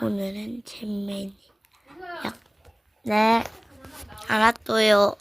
오늘은 잼맨이 약, 네, 알았어요.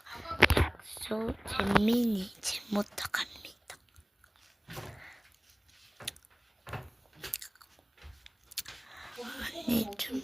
약속 잼민이 잼부터 갑니다. 아니, 좀,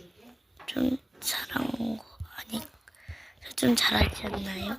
좀 잘한 거 아니, 저좀 잘하지 않나요?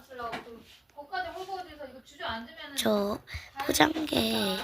저 포장계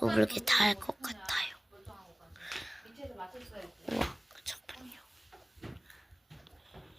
로블게 다 할 것 같아요. 밑에서 맞췄어야지. 우와, 잠깐만요.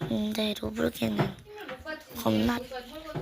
근데 로블게는. 겁나.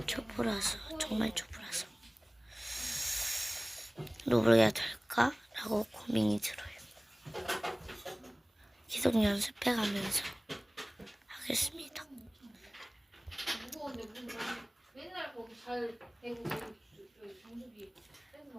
초보라서 정말 초보라서 로블게가 될까? 라고 고민이 들어요. 계속 연습해가면서 하겠습니다.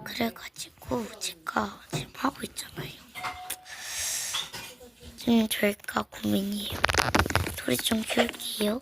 그래가지고 제가 지금 하고 있잖아 요. 지금 될까 고민이에요. 소리 좀 키울게요.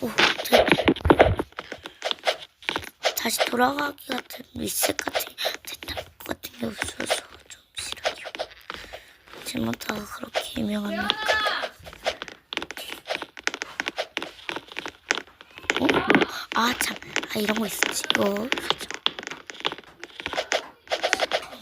오, 네. 다시 돌아가기 같은 리셋 같은 됐다 같은 게 없어서 좀 싫어요. 잘못하가 그렇게 유명한 어? 아, 참. 아, 이런 거 있었지. 이거.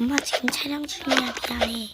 엄마 지금 촬영 중이야. 미안해.